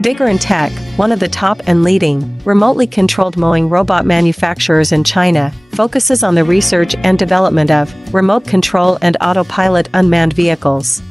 Vigorun Tech, one of the top and leading, remotely controlled mowing robot manufacturers in China, focuses on the research and development of remote control and autopilot unmanned vehicles.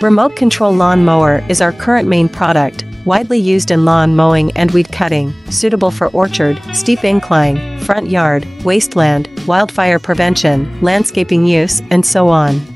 Remote control lawn mower is our current main product, widely used in lawn mowing and weed cutting, suitable for orchard, steep incline, front yard, wasteland, wildfire prevention, landscaping use, and so on.